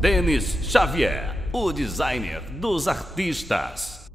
Denis Xavier, o designer dos artistas.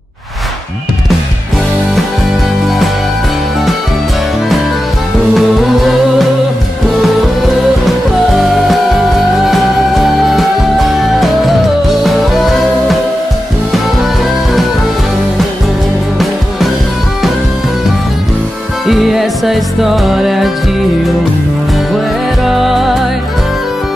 E essa história de um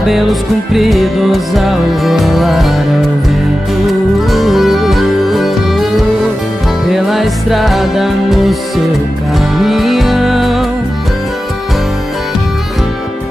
cabelos compridos ao rolar ao vento. Pela estrada no seu caminhão.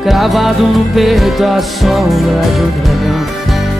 Cravado no peito a sombra de um dragão.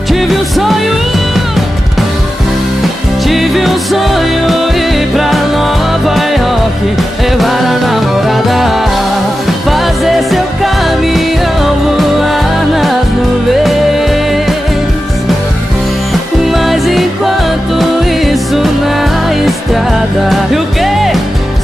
Tive um sonho tive um sonho ir pra Nova York levar a namorada. Fazer seu caminho. nada. E o quê?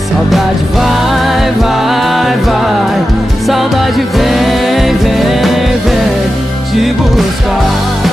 Saudade vai, vai, vai. Saudade vem, vem, vem te buscar.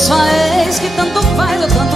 Só ex que tanto faz, tanto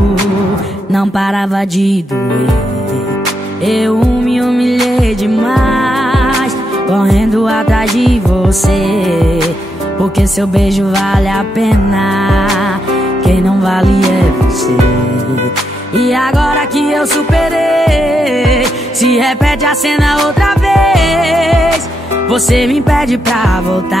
Você me pede pra voltar.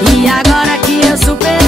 E agora que eu superei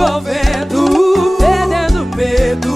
envolvendo, perdendo medo.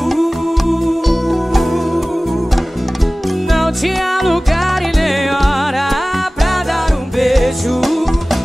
Não tinha lugar e nem hora pra dar um beijo.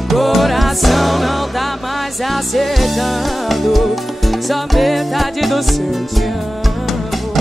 Coração não tá mais aceitando, só metade do seu te amo.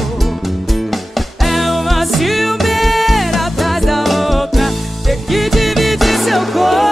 É uma ciumeira atrás da outra, ter que dividir seu corpo.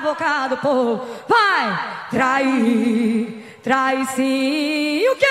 boca do povo. Vai! Trair, trair sim. O quê?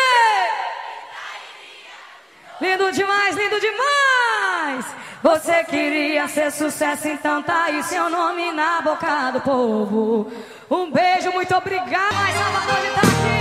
Lindo demais, lindo demais. Você queria ser sucesso, então tá aí seu nome na boca do povo. Um beijo, muito obrigado. Salvador tá aqui.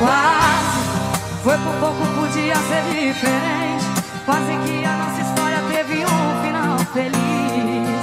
Quase, foi por pouco, podia ser diferente. Quase que a nossa história teve um final feliz.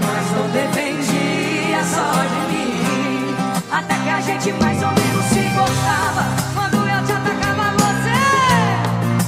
Mas não dependia só de mim. Até que a gente mais ou menos se gostava. Quando eu te atacava, você.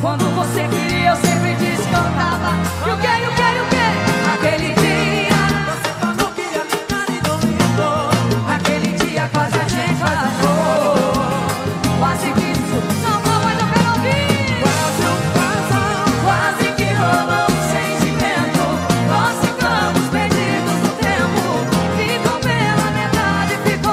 Quando você queria, eu sempre descontava. E o que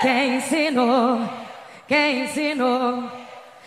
Quem ensinou? Quem ensinou?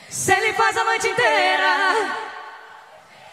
Se ele faz a noite inteira.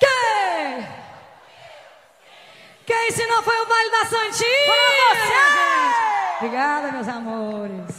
Quem? Quem ensinou foi o baile da Santinha. Foi você! Obrigada, meus amores.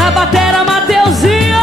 Na batera é Mateuzinho.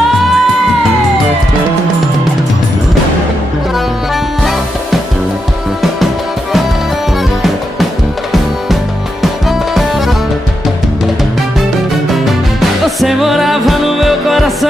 Você morava no meu coração.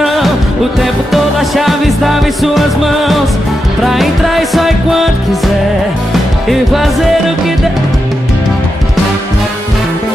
O tempo todo a chave estava em suas mãos. Pra entrar e sair quando quiser. E fazer o que der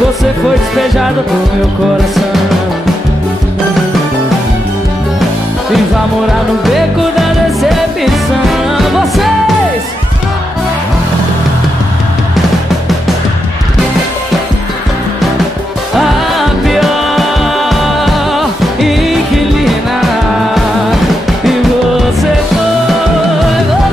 Você foi despejada do meu coração. E vá morar no beco da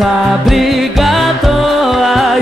Nossa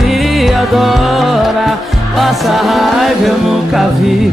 e adora passa raiva eu nunca vi.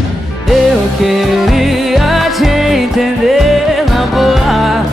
Eu queria te entender na boa.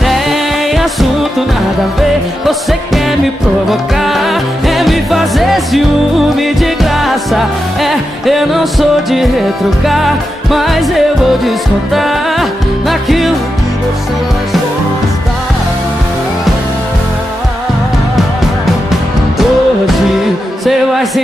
Tem assunto nada a ver. Você quer me provocar? É me fazer ciúme de graça? É, eu não sou de retrucar Mas eu vou descontar Naquilo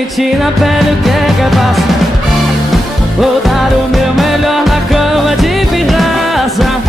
na pele o que é cabaço Vou dar o meu melhor na cama de pirraça.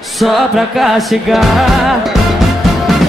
Só pra castigar.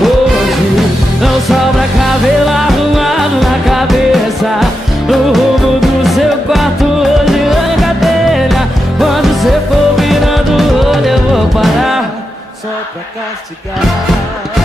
Hoje não sobra cabelo arrumado na cabeça. No rumo do seu quarto hoje arranca telha Quando você for virando o olho eu vou parar. Só pra castigar.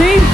See?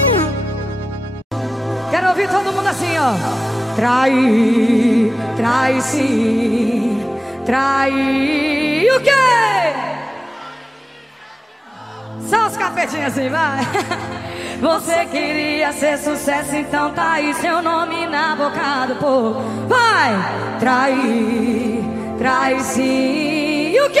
Jairzinho, o quê?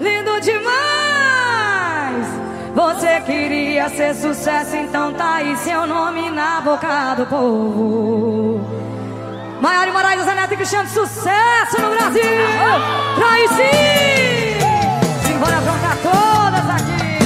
Lindo demais! Você queria ser sucesso, então tá aí seu nome na boca do povo. Maior Moraes, a neta que chama sucesso no Brasil! Jairzinho! Simbora bronca todas aqui!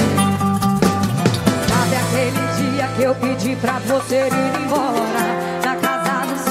Sabe aquele dia que eu pedi pra você ir embora?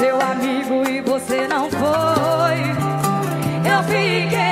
seu amigo e você não foi. Eu fiquei.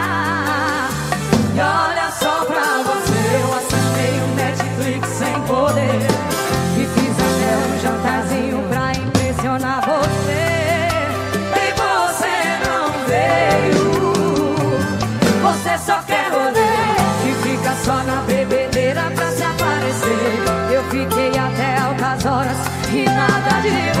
tragedy.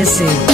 Esquecer.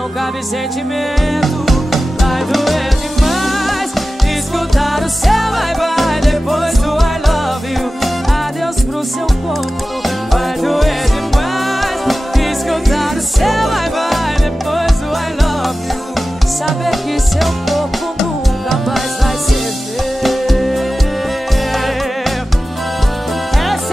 não cabe sentimento.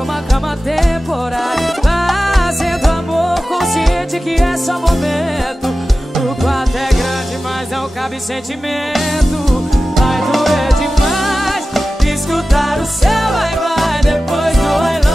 numa cama temporária Fazendo amor consciente que é só momento. O quarto é grande, mas é não cabe sentimento Vai doer demais escutar o céu Vai, vai, depois do I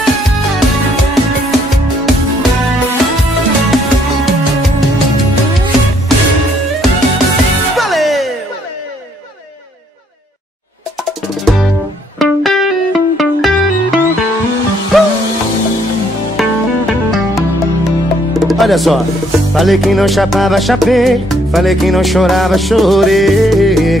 Falei que não chapava, chapei. Falei que não chorava, chorei.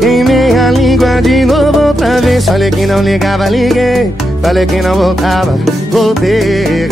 Queimei a língua de novo outra vez. Falei que não ligava, liguei. Falei que não voltava, voltei.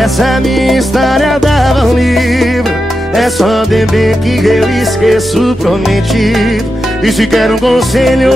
Essa minha história dava um livro. É só beber que eu esqueço o prometido. E se quer um conselho,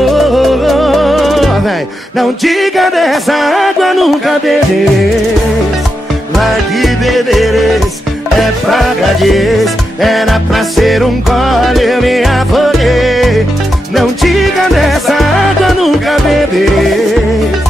não diga dessa água nunca bebereis. Vai que de ex. Era pra ser um gole, eu me afoguei. Não diga dessa água nunca bebereis.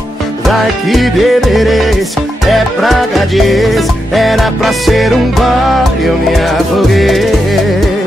Vai que bebereis, é praga de ex. Era pra ser um gole, eu me afoguei.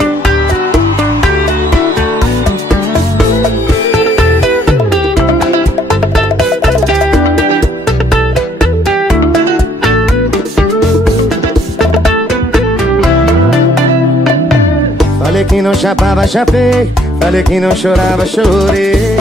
Que não chapava, chapei Falei que não chorava, chorei.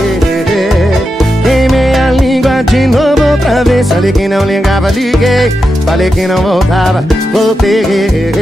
Queimei a língua de novo outra vez. Falei que não ligava, liguei. Falei que não voltava, voltei.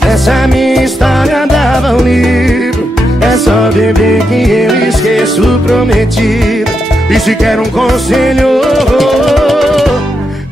Essa minha história dava um livro. É só beber que eu esqueço o prometido. E se quer um conselho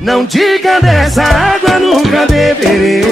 Não diga dessa água, nunca beberei.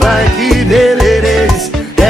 Vai que bebereis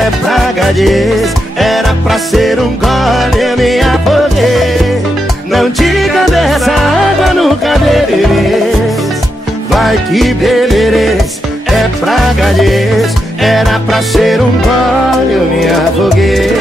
É praga ex Era pra ser um gole Eu me afoguei Não diga dessa água Nunca bebereis Vai que bebereis É praga ex Era pra ser um gole Eu me afoguei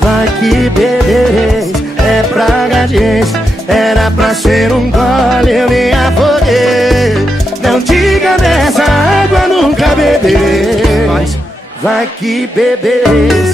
Vai que bebereis É praga ex Era pra ser um gole Eu me afoguei Não diga dessa água Nunca bebereis Vai que bebereis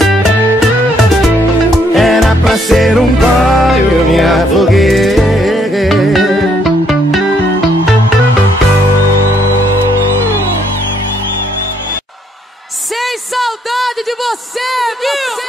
Era pra ser um gole Eu me afoguei. Sem saudade de você, viu?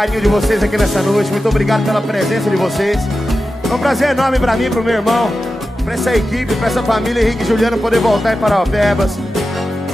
Carinho de vocês aqui nessa noite. Muito obrigado pela presença de vocês. É um prazer enorme pra mim, pro meu irmão, pra essa equipe, pra essa família Henrique e Juliano poder voltar em Paraupebas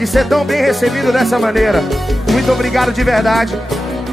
e ser tão bem recebido dessa maneira. Muito obrigado de verdade.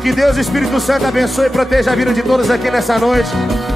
Que Deus, Espírito Santo, abençoe e proteja a vida de todos aqui nessa noite.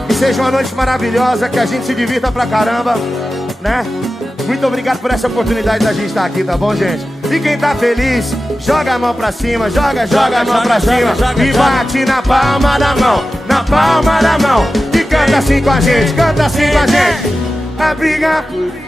Que seja uma noite maravilhosa, que a gente se divirta pra caramba, né? Muito obrigado por essa oportunidade da gente estar aqui, tá bom, gente? E quem tá feliz, joga a mão pra cima, joga, joga, a mão pra cima e bate na palma da mão, na palma da mão. E canta assim com a gente, canta assim com a gente. A briga Você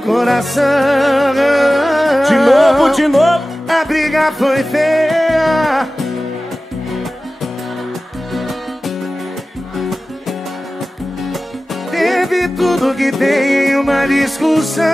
coração. De novo, de novo. A briga foi feia. Teve tudo que tem em uma discussão.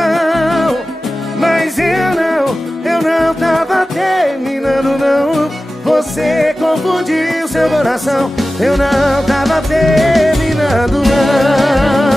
Mas eu não, eu não tava terminando, não. Você confundiu seu coração. Eu não tava terminando, não.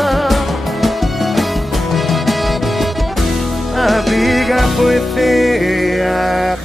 Briga foi feia.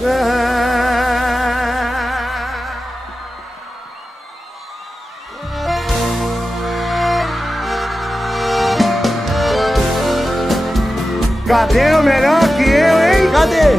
Cadê o melhor que eu, hein? Cadê?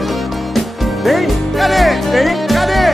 Vem? Cadê? Vem? Cadê?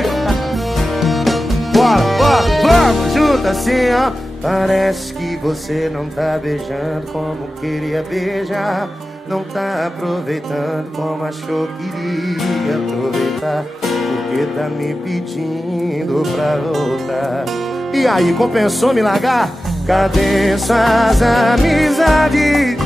Bora, bora, vamos junto assim, ó. Parece que você não tá beijando como queria beijar. Não tá aproveitando como achou que iria aproveitar Porque tá me pedindo pra voltar E aí, compensou me largar? Cadê suas amizades?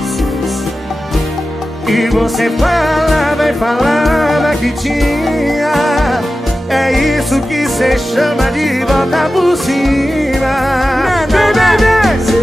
E você falava e falava que tinha É isso que cê chama de volta por cima Vem, vem, vem!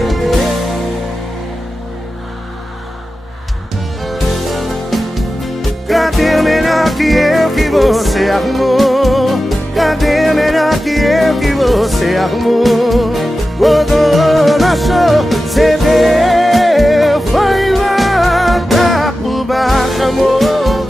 Cadê o melhor que eu que você arrumou? Cadê o melhor que eu que você arrumou? Dono achou, cê deu, foi volta por baixo, amor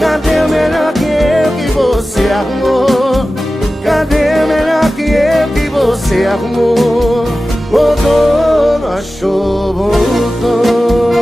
Cadê o melhor que eu que você arrumou? Cadê o melhor que eu que você arrumou? Dono achou, voltou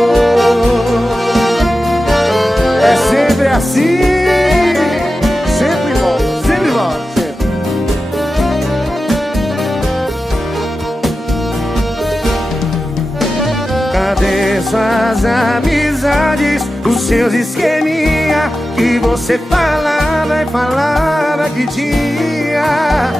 suas amizades? Os seus esqueminha que você falava e falava que tinha.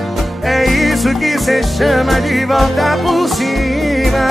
É isso que cê chama de volta por cima.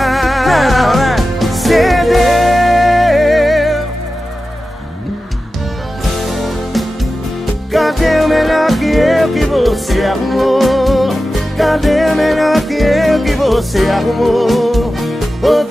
Não, né? Cê deu. Cadê o melhor que eu que você arrumou? Cadê o melhor que eu que você arrumou? O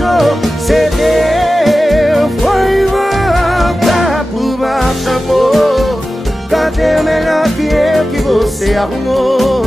achou, cedeu, foi volta por baixo, amor Cadê o melhor que eu que você arrumou?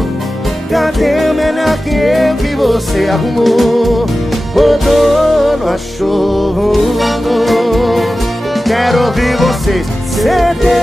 Cadê o melhor que eu que você arrumou? O dono achou, voltou Quero ouvir vocês, cedeu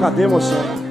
Cadê moção?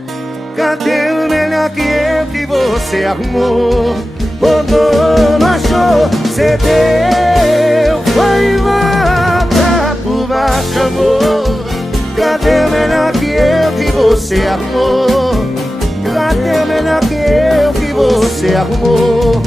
Cadê o melhor que eu que você arrumou? O dono achou, cedeu, foi volta por baixo, amor Cadê o melhor que eu que você arrumou? Cadê o melhor que eu que você arrumou?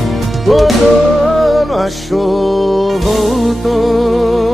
O dono achou, voltou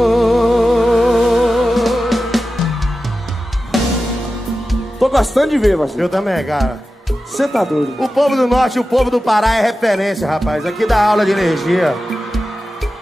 gostando de ver, Marcelo. Eu também, cara. Você tá doido. O povo do norte e o povo do Pará é referência, rapaz. Aqui dá aula de energia.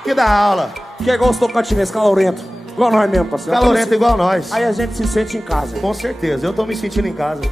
Aqui dá aula. Que é igual os tocantinenses, calorento. Igual nós mesmo, parceiro. Calorento igual nós. Aí a gente se sente em casa. Com certeza, eu tô me sentindo em casa.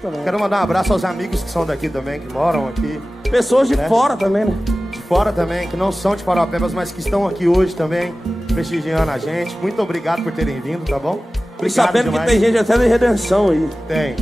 também. Quero mandar um abraço aos amigos que são daqui também, que moram aqui. Pessoas de Né? fora também, né? De fora também, que não são de Paraupebas, mas que estão aqui hoje também, prestigiando a gente. Muito obrigado por terem vindo, tá bom? E sabendo demais. que tem gente até de redenção aí. Tem.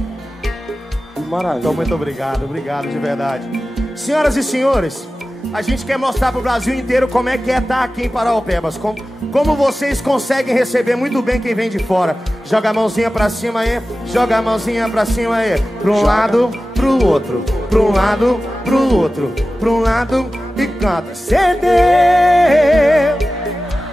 Maravilha. Então, muito obrigado, obrigado de verdade. Senhoras e senhores, a gente quer mostrar pro Brasil inteiro como é que é estar aqui em Paraupebas. Como, como vocês conseguem receber muito bem quem vem de fora. Joga a mãozinha pra cima aí, joga a mãozinha pra cima aí. Pra um lado, pro outro. Pra um lado, pro outro. Pra um lado e canta. CD.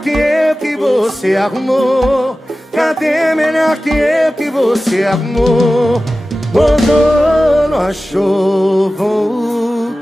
Que eu que você arrumou? Cadê melhor que eu que você arrumou? Voltou, não achou, voltou.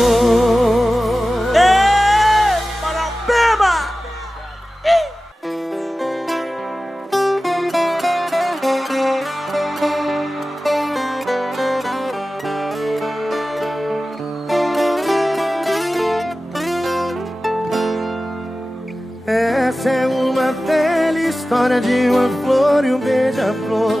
De uma flor e um beija-flor.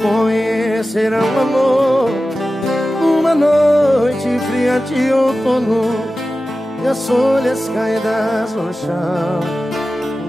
Conhecerão o amor. Uma noite fria de outono E as folhas caídas no chão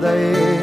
Da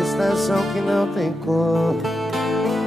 estação que não tem cor.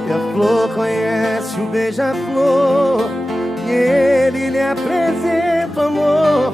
E a flor conhece o beija-flor. E ele lhe apresenta o amor.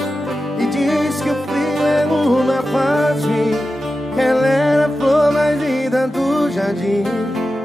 E diz que o frio é uma fase ela era a flor mais linda do jardim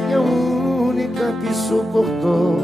E a única que suportou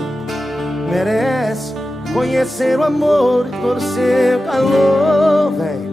Merece conhecer o amor e torcer o calor, véi.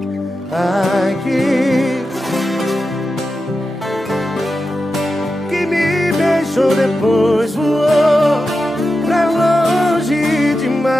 Ai, que... Me beijou depois voou Pra longe demais.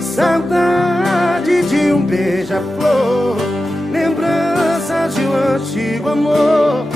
Saudade de beija-flor Lembrança de um antigo amor.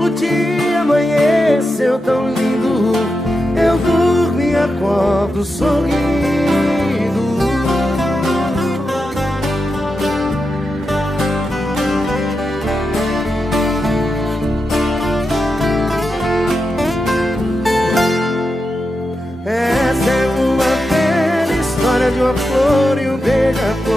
O dia amanheceu tão lindo Eu dormi e acordo sorrindo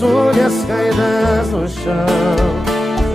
as folhas caídas no chão.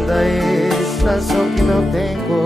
Da estação que não tem cor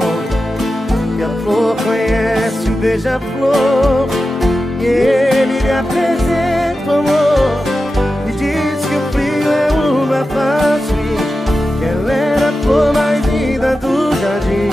E a flor conhece o beija-flor. E ele lhe apresenta o amor E diz que o frio é uma fase que ela era a flor mais linda do jardim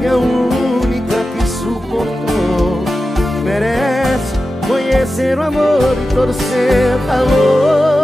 E a única que suportou. Merece conhecer o amor e todo o seu calor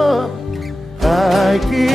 Ai, que...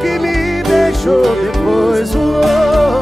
Que me deixou depois voou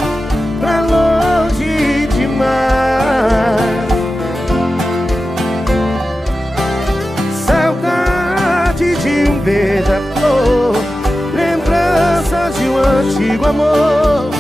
Pra longe demais. Saudade de um beija-flor Lembranças de um antigo amor.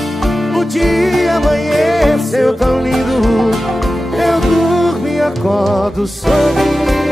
O dia amanheceu tão lindo Eu durmo e acordo sorrindo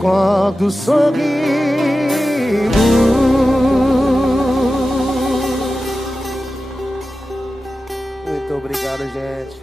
acordo sorrindo Muito obrigado, gente.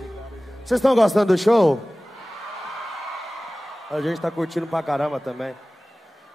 Vocês estão gostando do show? A gente tá curtindo pra caramba também.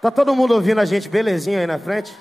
Tá todo mundo ouvindo a gente belezinha aí na frente?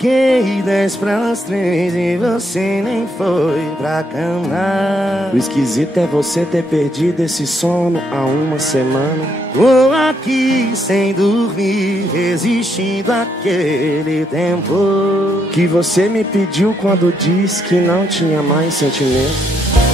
Marquei dez pras três e você nem foi pra cama O esquisito é você ter perdido esse sono há uma semana. Tô aqui sem dormir, resistindo àquele tempo Que você me pediu quando disse que não tinha mais sentimento.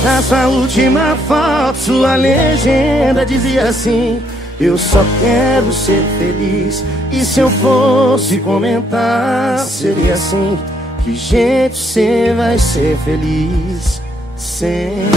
Na sua última foto, sua legenda dizia assim Eu só quero ser feliz. E se eu fosse comentar, seria assim. Que jeito você vai ser feliz? Sem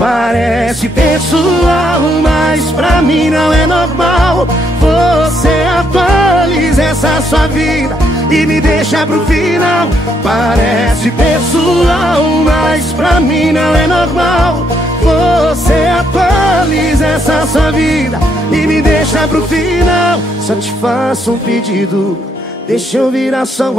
Parece pessoal, mas pra mim não é normal. Você atualiza essa sua vida e me deixa pro final. Parece pessoal, mas pra mim não é normal. Você atualiza essa sua vida e me deixa pro final. Só te faço um pedido, deixa eu virar só um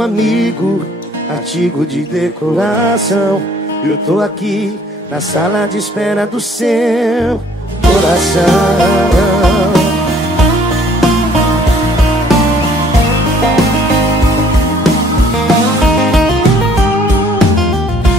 amigo. Artigo de decoração Eu tô aqui na sala de espera do seu coração.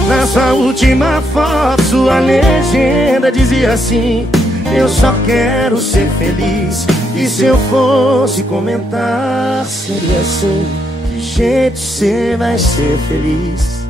Na sua última foto, sua legenda dizia assim Eu só quero ser feliz. E se eu fosse comentar, seria assim Que jeito você vai ser feliz?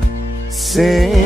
Sem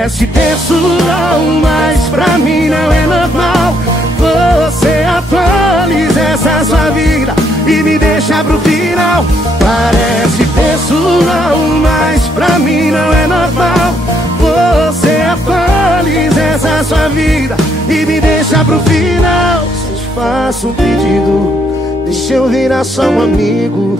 Parece pessoal, mas pra mim não é normal. Você atualiza essa sua vida e me deixa pro final. Parece pessoal, mas pra mim não é normal. Você atualiza essa sua vida e me deixa pro final. Só te faço um pedido, deixa eu virar só um amigo.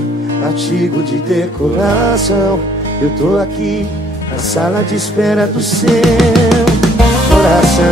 Artigo de decoração Eu tô aqui sala de espera do seu coração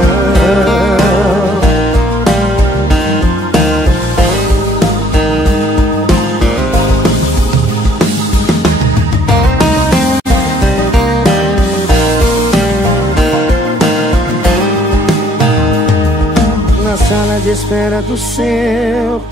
Na sala de espera do seu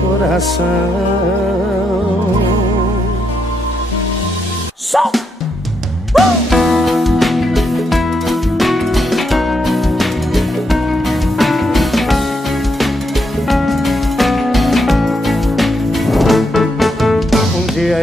coração.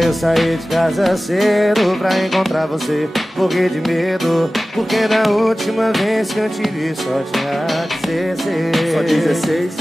Eu saí de casa cedo pra encontrar você. Morri de medo, porque na última vez que eu te vi só tinha 16 Só 16?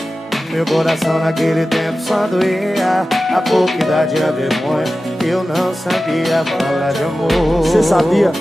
Meu coração naquele tempo só doía. A pouca idade e a vergonha. Eu não sabia falar de amor. Você sabia?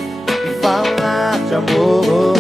Falar de amor.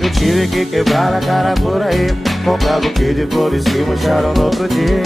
Eu tive que quebrar a cara por aí. Comprar buquê de flores que murcharam no outro dia.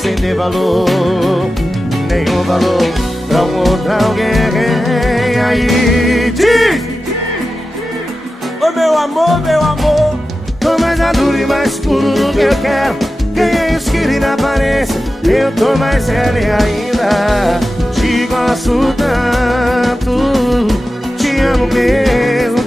Sem ter valor Nenhum valor Pra um outro alguém. Aí diz Ô meu amor, meu amor Tô mais maduro e mais escuro do que eu quero. Ganhei os quilos na aparência? Eu tô mais sério ainda. Te gosto tanto Te amo mesmo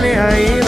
mais sério ainda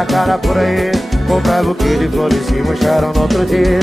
que quebrar a cara por aí. Comprar buquê de flores que murcharam no outro dia.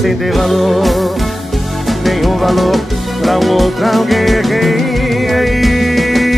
Sem ter valor Nenhum valor pra um outro alguém aí.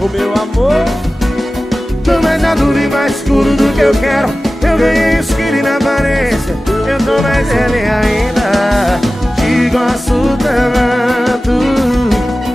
O meu amor Tô mais maduro e mais escuro do que eu quero. Eu ganhei os quilos na aparência Eu tô mais velho ainda. Te gosto tanto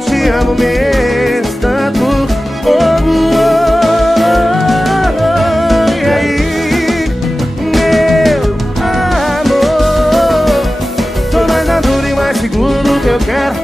Te amo mesmo eu quero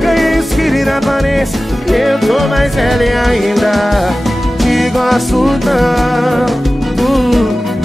Ganhei os filhos na aparência Eu tô mais velha ainda Te gosto tanto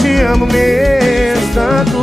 Te amo mesmo tanto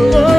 oh.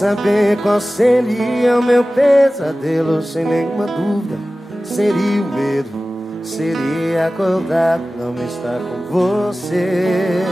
Saber qual seria o meu pesadelo? Sem nenhuma dúvida, seria o medo. Seria acordar, não estar com você.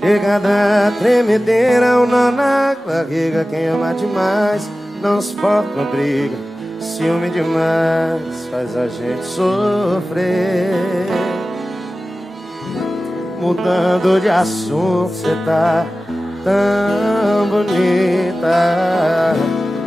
Chegada tremedeira, um nó na barriga. Quem ama demais não suporta uma briga. Ciúme demais faz a gente sofrer. Mudando de assunto, cê tá tão bonita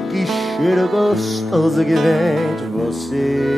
Que cheiro gostoso que vem de você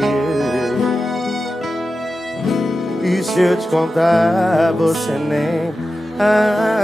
E se eu te contar, você nem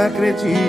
acredita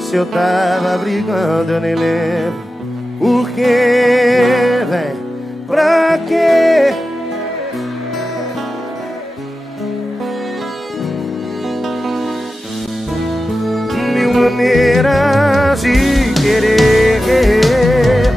Se eu tava brigando, eu nem lembro Por quê, véi? Pra quê? Maneiras de querer.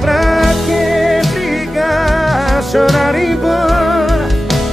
Pra que brigar, chorar e embora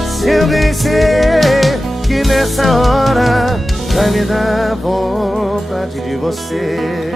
Se eu sei que nessa hora Vai me dar vontade de você.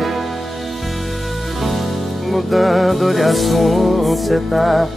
Mudando de assunto, cê tá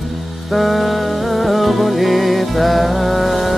tão bonita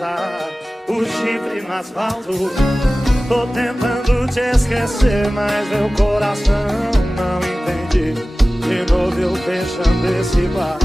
arrastar o chifre no asfalto. Tô tentando te esquecer, mas meu coração não entendi. De novo eu fechando esse bar,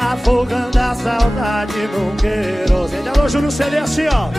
afogando a saudade no querosene. Alô, Júlio CD assim, ó.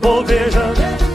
Vou beijando.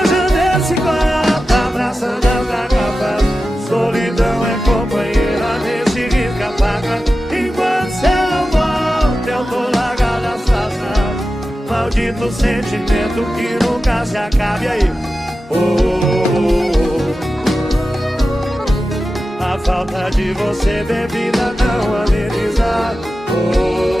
Falta de você, bebida não amenizar. Oh,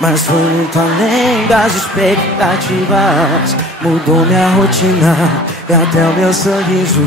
Mas foi muito além das expectativas. Mudou minha rotina e até o meu sorriso.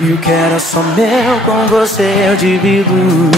E o que era só meu com você eu divido.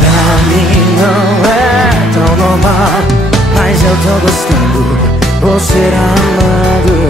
Pra mim não é tão normal Mas eu tô gostando. Você amando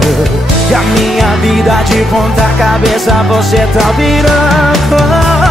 E a minha vida de ponta cabeça você tá virando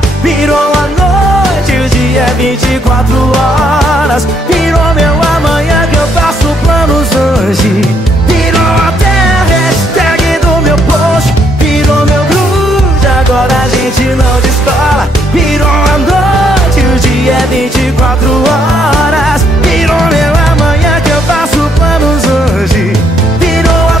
Virou a noite, o dia é 24 horas. Virou meu amanhã que eu faço planos hoje. Virou até a hashtag do meu post. Virou meu grude, agora a gente não descola Virou a noite, o dia é 24 horas. Virou meu amanhã que eu faço planos hoje. Virou a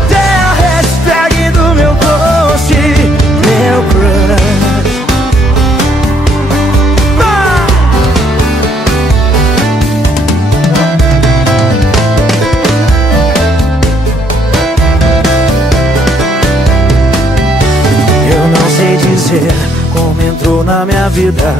como entrou na minha vida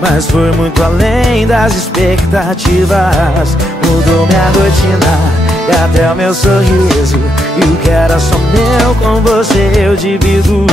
Mas foi muito além das expectativas. Mudou minha rotina e até o meu sorriso E o que era só meu com você eu divido.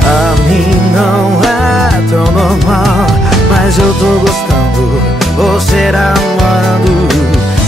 Pra mim não é tão normal Mas eu tô gostando, você amando.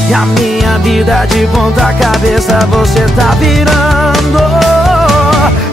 E a minha vida de ponta cabeça você tá virando.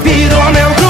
Virou meu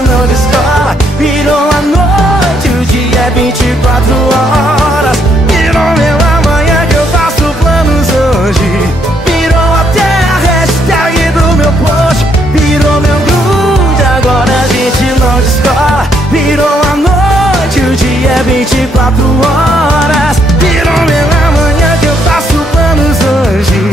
não descola Virou a noite, o dia é 24 horas. Virou meu amanhã que eu faço planos hoje. Virou até a hashtag do meu post. Virou meu grude, agora a gente não descola Virou a noite, o dia é 24 horas. Virou meu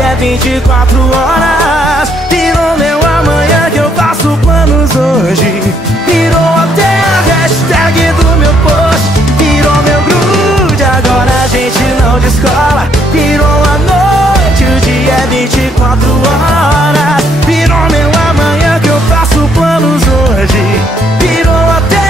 é 24 horas. Virou meu amanhã que eu faço planos hoje. Virou até a hashtag do meu post. Virou meu grude, agora a gente não descola. Virou a noite, o dia é 24 horas. Virou meu amanhã que eu faço planos hoje. Virou até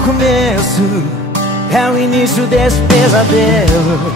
o começo É o início desse pesadelo.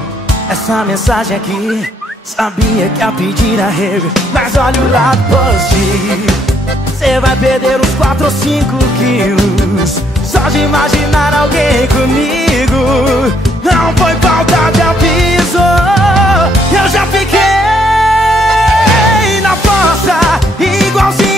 Essa mensagem aqui Sabia que ia pedir arrego Mas olha o lado positivo. Cê vai perder uns 4 ou 5 quilos Só de imaginar alguém comigo. Não foi falta de aviso Eu já fiquei na fossa Igualzinho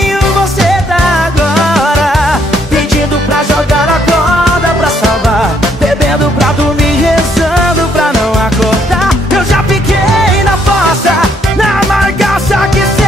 pra jogar a corda pra salvar. Bebendo pra dormir, rezando pra não acordar. Eu já fiquei na fossa Na margaça que cê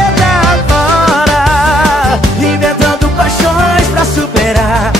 agora Inventando paixões pra superar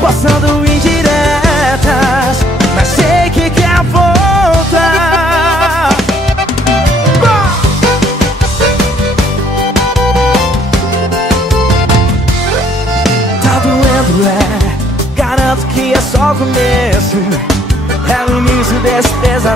Postando indiretas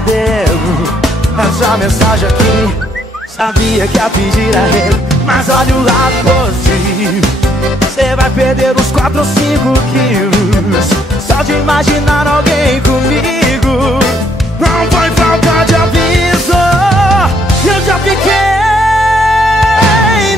cabelo. Essa mensagem aqui Sabia que ia pedir a ele Mas olha o lado positivo. Você vai perder uns 4 ou 5 quilos. Só de imaginar alguém comigo. Não vai faltar de aviso. Eu já fiquei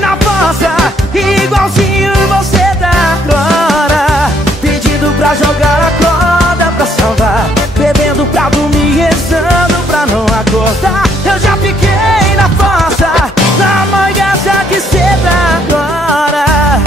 na fossa Igualzinho você da agora Pedindo pra jogar a corda pra salvar bebendo pra dormir, rezando pra não acordar. Eu já fiquei na fossa, na manhã já que cedo é agora.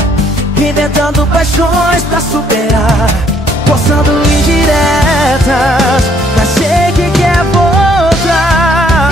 Inventando paixões pra superar, forçando indiretas, mas sei que quer voltar.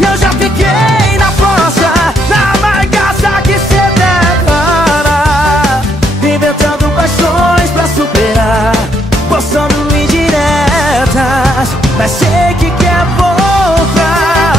Eu já fiquei na fossa, na manhã que cedo é agora. Inventando paixões pra superar lançando indiretas Mas sei que quer voltar.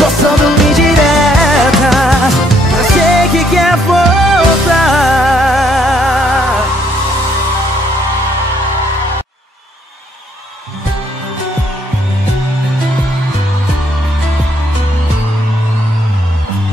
Lançando indiretas Mas sei que quer voltar.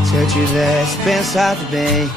Se eu tivesse pensado bem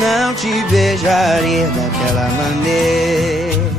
não te beijaria daquela maneira.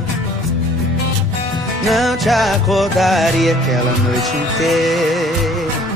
Não te acordaria aquela noite inteira.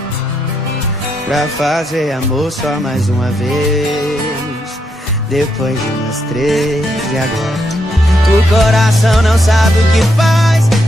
Pra fazer amor só mais uma vez. Depois de umas três e agora? O coração não sabe o que faz.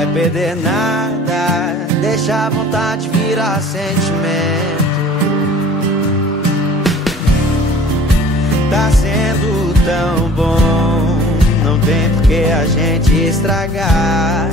vai perder nada. Deixa a vontade virar sentimento. Tá sendo tão bom, não tem por que a gente estragar.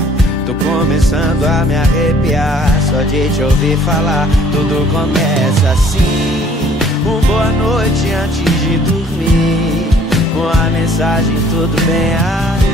Tô começando a me arrepiar só de te ouvir falar. Tudo começa assim. Uma boa noite antes de dormir. Uma mensagem, tudo bem aí.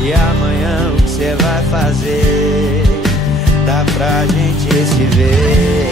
E amanhã o você vai fazer. Dá pra gente se ver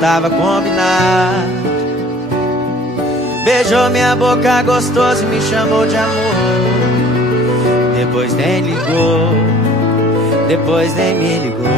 tava combinado. Beijou minha boca gostoso e me chamou de amor. Depois nem ligou, depois nem me ligou.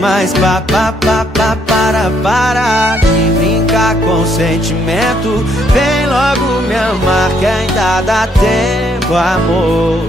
Mas pá, pá, pá, pá, para, para de brincar com sentimento. Vem logo me amar que ainda dá tempo, amor.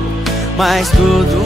Mas tudo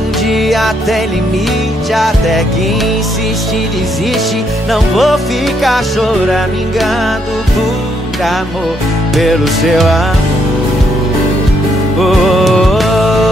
tem limite Até que insiste, desiste. Não vou ficar choramingando por amor Pelo seu amor. Oh, oh,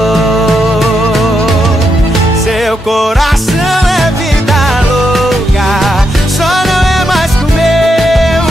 oh. Seu coração é vida louca Só não é mais que o meu.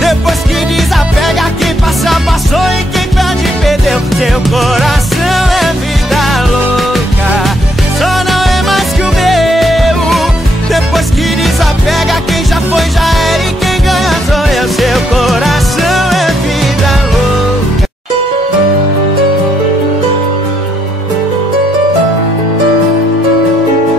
Depois que desapega Quem passa, passou e quem perde, perdeu. Seu coração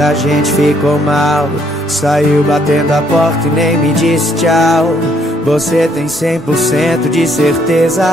a gente ficou mal. Saiu batendo a porta e nem me disse tchau. Você tem 100% de certeza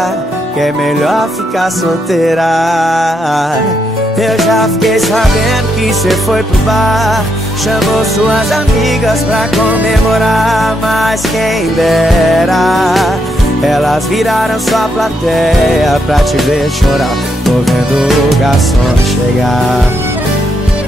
Que é melhor ficar solteira. Eu já fiquei sabendo que você foi pro bar Chamou suas amigas pra comemorar, mas quem dera. Elas viraram sua plateia pra te ver chorar Tô vendo o garçom chegar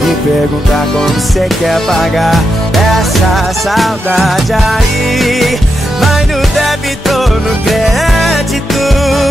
E perguntar como você quer pagar Essa saudade aí. Vai no débito no crédito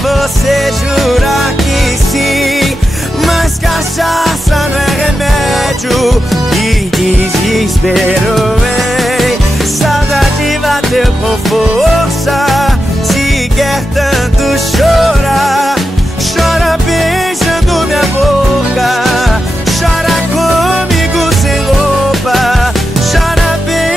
Você jura que sim. Mas cachaça não é remédio E desespero vem Saudade bateu com força Se quer tanto chorar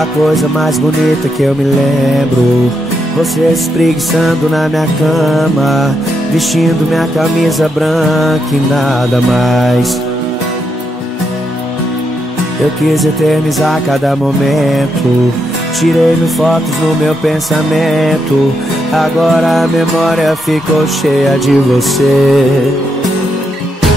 A coisa mais bonita que eu me lembro. Você espreguiçando na minha cama Vestindo minha camisa branca e nada mais. Eu quis eternizar cada momento. Tirei mil fotos no meu pensamento. Agora a memória ficou cheia de você.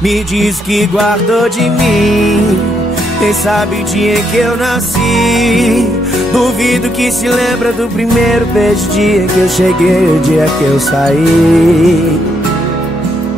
Me diz que guardou de mim nem sabe o dia que eu nasci? Duvido que se lembra do primeiro beijo Dia que eu cheguei, o dia que eu saí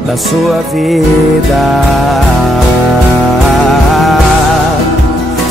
Da sua vida.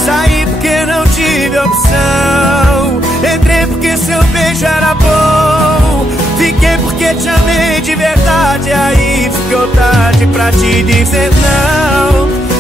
Saí porque não tive opção. Entrei porque seu beijo era bom. Fiquei porque te amei de verdade. Aí ficou tarde pra te dizer não.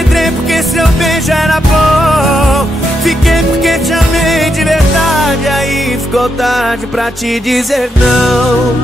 Entrei porque seu beijo era bom. Fiquei porque te amei de verdade. Aí ficou tarde pra te dizer não.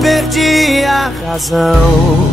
Perdi a razão.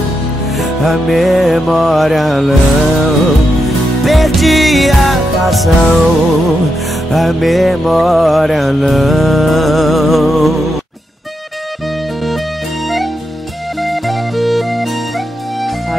A memória não. Perdi a razão. A memória não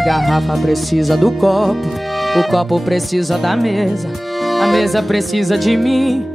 garrafa precisa do copo, o copo precisa da mesa, a mesa precisa de mim.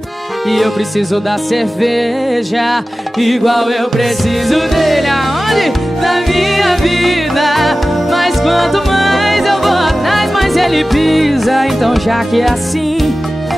E eu preciso da cerveja, igual eu preciso dele aonde? Na minha vida. Mas quanto mais eu vou atrás, mais ele pisa. Então já que é assim,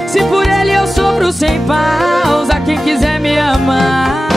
se por ele eu sofro sem pausa, quem quiser me amar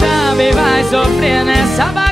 também vai sofrer nessa bagaça.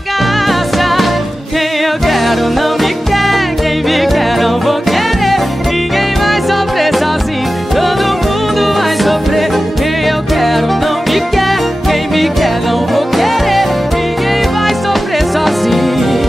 Quero não me quer, quem me quer não vou querer. Ninguém vai sofrer sozinho, todo mundo vai sofrer. Quem eu quero não me quer, quem me quer não vou querer. Ninguém vai sofrer sozinho,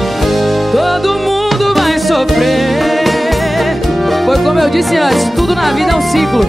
todo mundo vai sofrer. Foi como eu disse antes, tudo na vida é um ciclo.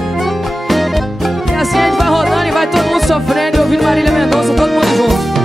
E assim a gente vai rodando e vai todo mundo sofrendo ouvindo Marília Mendonça, todo mundo junto.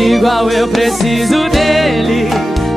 Igual eu preciso dele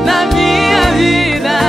na minha vida.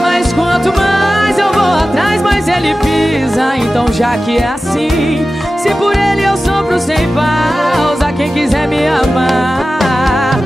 Mas quanto mais eu vou atrás, mais ele pisa. Então, já que é assim, se por ele eu sofro sem pausa, quem quiser me amar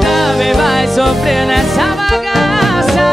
também vai sofrer nessa bagaça.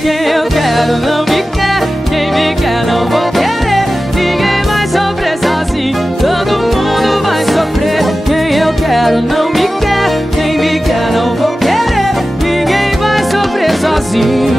Quem eu quero não me quer, quem me quer não vou querer. Ninguém vai sofrer sozinho, todo mundo vai sofrer. Quem eu quero não me quer, quem me quer não vou querer. Sozinho,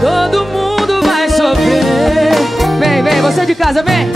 todo mundo vai sofrer. Vem, vem, você de casa, vem.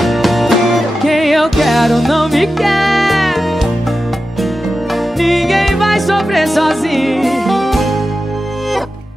Quem eu quero não me quer. Ninguém vai sofrer sozinho.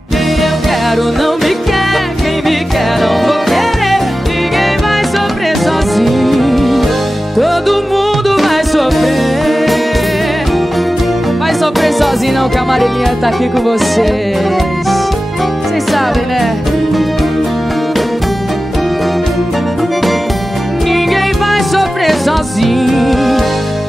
Quem eu quero não me quer, quem me quer não vou querer. Ninguém vai sofrer sozinho, todo mundo vai sofrer. Vai sofrer sozinho não, que a Marilinha tá aqui com vocês. Vocês sabem, né? Ninguém vai sofrer sozinho,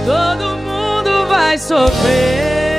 todo mundo vai sofrer.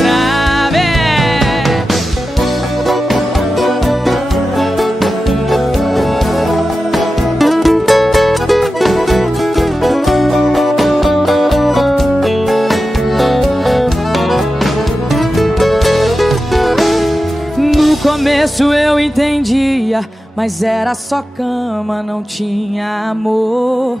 Mas era só cama, não tinha amor.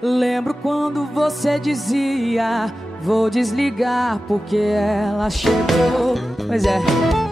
Lembro quando você dizia: Vou desligar porque ela chegou. Pois é.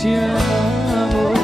Te amo.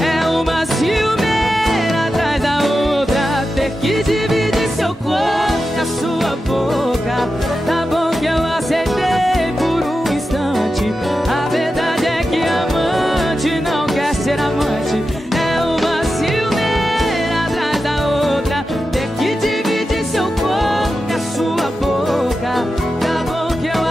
É uma ciumeira atrás da outra, ter que dividir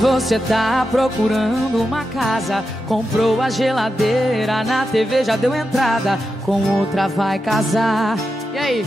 você tá procurando uma casa. Comprou a geladeira, na TV já deu entrada. Com outra vai casar. E aí?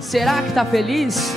Será que tá feliz?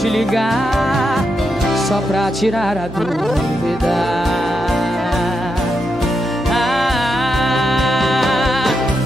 Te ligar só pra tirar a dúvida. Ah,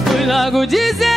fui logo dizendo,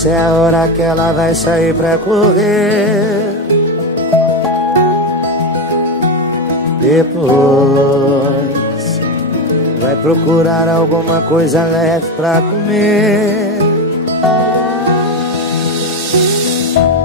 Essa é a hora que ela vai sair pra correr. Depois Vai procurar alguma coisa leve pra comer.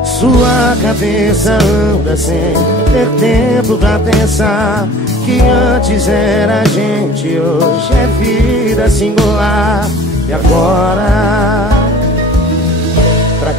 Sua cabeça anda sem ter tempo pra pensar Que antes era gente, hoje é vida singular. E agora,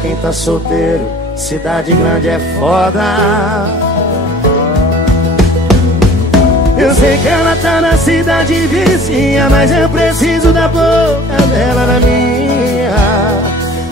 quem tá solteiro, cidade grande é foda eu sei que ela tá na cidade vizinha, mas eu preciso da boca dela na minha.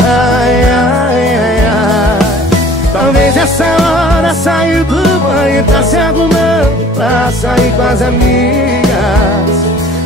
Ai, ai, ai, ai. Talvez essa hora saiu do banho, tá se arrumando pra sair com as amigas.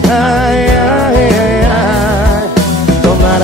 Ai, ai, ai.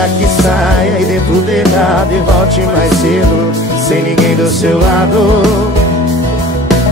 Tomara que saia e dê tudo errado e volte mais cedo, sem ninguém do seu lado.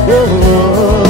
Oh, oh,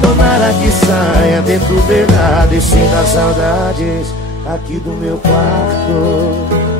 oh. Tomara que saia, dê tudo errado e sinta saudades aqui do meu quarto.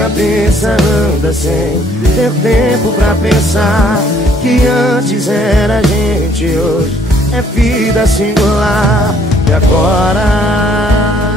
Cabeça anda sem ter tempo pra pensar que antes era gente, hoje é vida singular. E agora?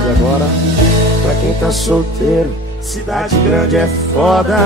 E agora? Pra quem tá solteiro, cidade grande é foda.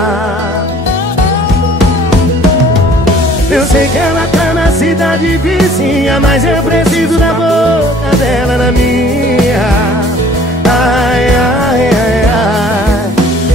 Eu sei que ela tá na cidade vizinha, mas eu preciso da boca dela na minha. Ai, ai, ai, ai.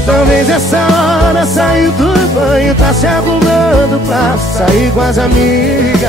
Talvez essa hora saiu do banho Tá se arrumando pra sair com as amigas.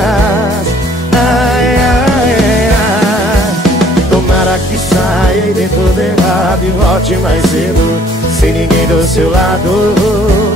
Ai, ai, ai. Tomara que saia e dê tudo errado E volte mais cedo Sem ninguém do seu lado. Oh,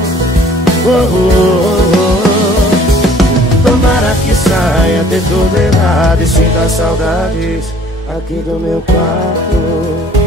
oh, oh, oh. Tomara que saia, dê tudo errado E sinta saudades aqui do meu quarto.